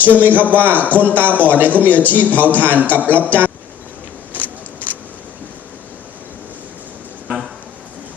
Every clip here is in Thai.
เชื่อไหมครับว่าคนตาบอดเนี่ยเขามีอาชีพเผาถ่านกับรับจ้าง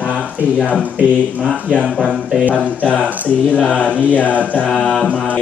ตาติยมปิมะยังปันเตปัญจศีลานิยาจามาเอ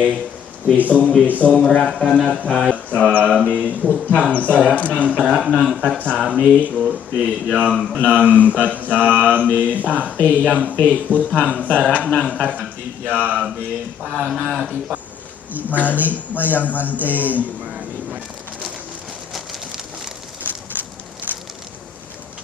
วิสุงวิสุงรักนัทายสามิพุทธังสรนังสรนังคัจฉามิทุติยัมนังกัจฉามิตติยมปิพุทธังสรนังคัจอธิยามิปานาติปะ อิมานิมะยังพันเต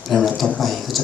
ในลำดับต่อไปก็จะ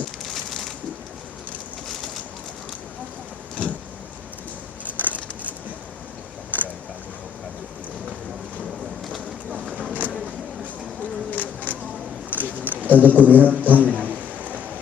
ตั้งแต่คุณนี้ท่าน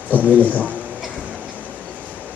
ตรงนี้เลยครับ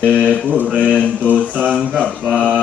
เอปุเรนตุสังกปาเริ่ม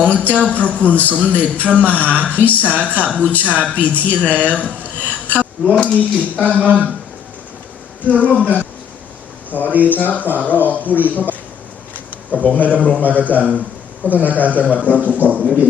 ของเจ้าพระคุณสมเด็จพระมหาวิสาขบูชาปีที่แล้วล้วนมีจิตตั้งมั่น เพื่อร่วมกัน ขอดีชะฝ่าละอองธุรีเข้าไปกับผมนายดำรงมากระจันทร์พัฒนาการจังหวัดเราถูกกรอกไว้ดี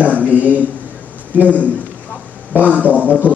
ดังนี้หนึ่งบ้านตอกวัต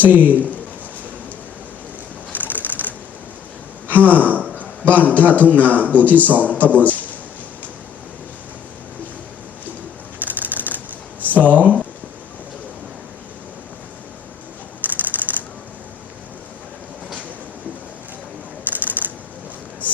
สี่ห้าบ้านท่าทุ่งนาหมู่ที่สองตำบลสอง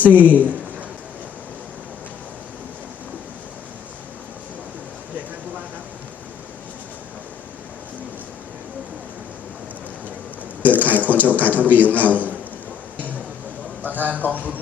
สี่ เครือข่ายคนจังหวัดกาญจนบุรีของเรา ประธานกองทุน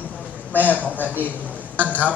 แม่ของแผ่นดินท่านครับ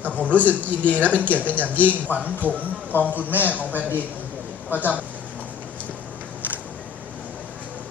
แต่ผมรู้สึกยินดีและเป็นเกียรติเป็นอย่างยิ่งขวัญถุงกองทุนแม่ของแผ่นดินประจำ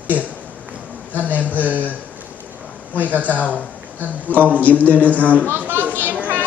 เกียรติท่านในอำเภอห้วยกระเจ้าท่านผู้กล้องยิ้มด้วยนะครับมองกล้องยิ้มค่ะ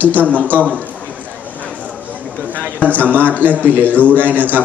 ทุกท่านมองกล้องท่านสามารถแลกเปลี่ยนเรียนรู้ได้นะครับ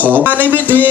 ขอในพิธี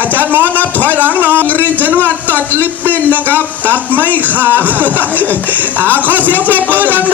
อาจารย์หมอนับถอยหลังหนองรินชนวัตตัดลิปบิ้นนะครับ ตัดไม่ขาดอ่าขอเสียงปรบมือดัง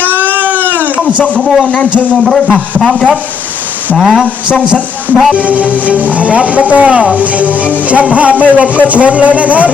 ต้องส่งขบวนอันเชิญเงินพระผักพร้อมครับนะส่งสัญญาณครับแล้วก็ช่างภาพไม่หลบก็ชนเลยนะครับ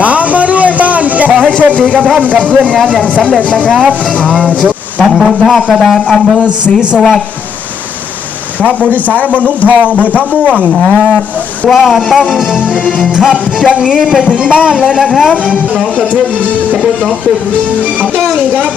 ตามมาด้วยบ้านแกขอให้โชคดีกับท่านกับเพื่อนงานอย่างสำเร็จนะครับอ่าตำบลท่ากระดานอำเภอศรีสวัสดิ์ ครับบริษัทบนนุ่งทองอำเภอท่าม่วงอ่าว่าต้องขับอย่างนี้ไปถึงบ้านเลยนะครับหนองกระทุ่มตำบลหนองตุ่มตั้งครับ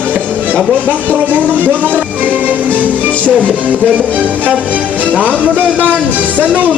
ตำบลบางตรมน้องทวนน้องชมเป็นครับตามมาด้วยบ้านสนุน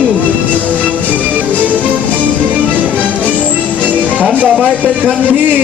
คันต่อไปเป็นคันที่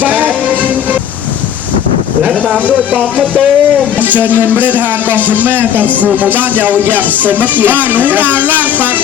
แปด และตามด้วยตอกประตูเชิญเงินบริทานกองทุนแม่กับสู่หมู่บ้านเยาวอย่างสมเกียรติบ้านหัวนาล่างปาก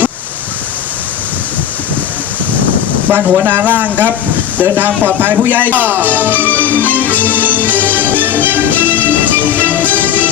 บ้านหัวนาล่างครับ เดินทางปลอดภัยผู้ใหญ่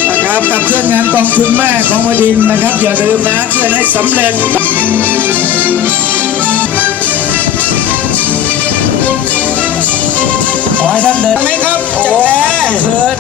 นะครับกับเคลื่อนงานกองทุนแม่ของวดินทร์นะครับ อย่าลืมนะเพื่อให้สำเร็จขอให้ท่านเดิน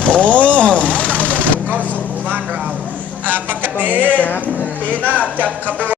โอ้เข้าสู่หมู่บ้านเรา อ่าปกติปีหน้าจัดขบวน